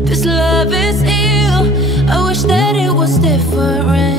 This love is ill. I wish that it was different.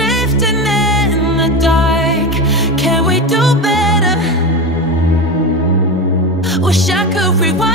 drifting in the dark. Can we do better? Wish I could rewind.